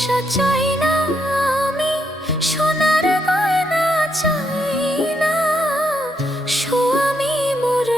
পয়সা চাই না আমি, সোনার গয়না চাই না। স্বামী মোর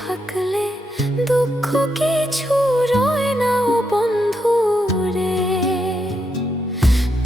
থাকলে দুঃখ কিছু রয় না বন্ধু রে।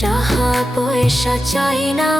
টাকা পয়সা চাই না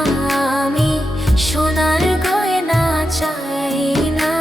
আমি, সোনার গয়না চাই না।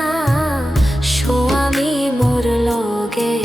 স্বামী মোর লগে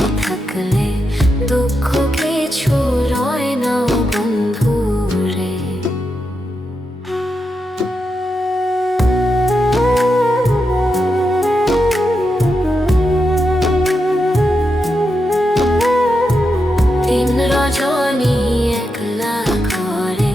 রজনী একলা ঘরে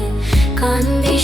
কান্দি